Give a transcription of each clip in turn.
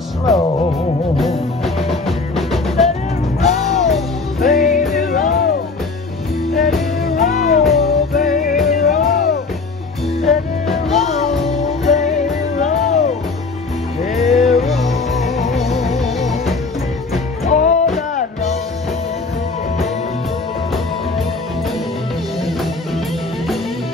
slow.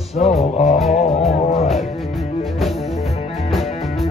Soul alright.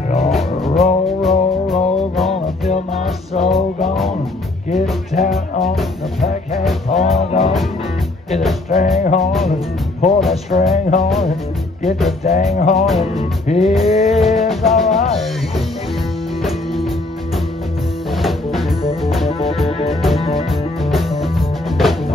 Gonna roll, roll, roll, gonna fill my soul, gonna get down on the pack hat paw, gonna get a string horn, pull that string horn, get the dang horn, it's alright.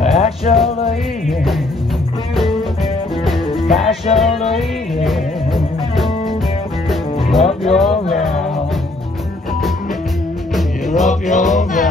Actually, casually, love your gal. You love your.